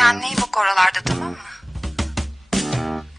Kendine iyi bak oralarda tamam mı?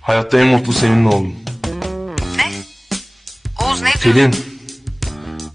Hayatta en mutlu seninle oldum. Ne? Oğuz ne diyorsun? Selin.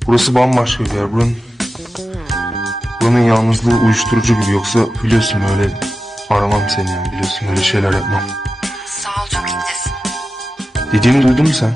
Burası bambaşka bir yer. Buranın, buranın yalnızlığı uyuşturucu gibi. Yoksa biliyorsun öyle aramam seni yani. Biliyorsun öyle şeyler yapmam. Sağ ol çok incesin. Dediğimi duydun mu sen?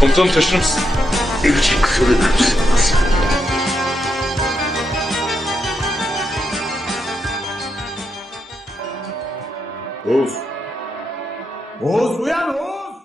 Komutanım taşır mısın? Oğuz. Oğuz uyan Oğuz.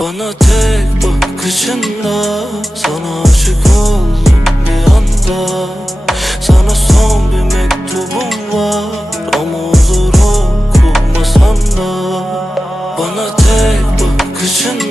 Bana tek bakışında Sana aşık oldum bir anda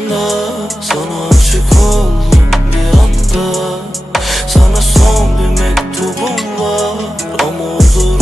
bakışında Sana aşık oldum bir anda. Sana son bir mektubum var Ama olur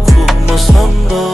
okumasan da.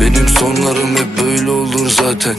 Benim sonlarım hep böyle olur zaten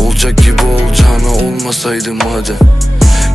Olacak gibi olacağına olmasaydı madem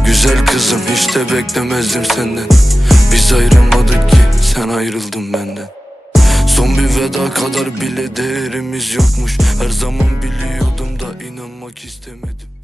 Güzel kızım hiç de beklemezdim senden. Biz ayrılmadık ki sen ayrıldın benden. Son bir veda kadar bile değerimiz yokmuş. Her zaman biliyordum da inanmak istemedim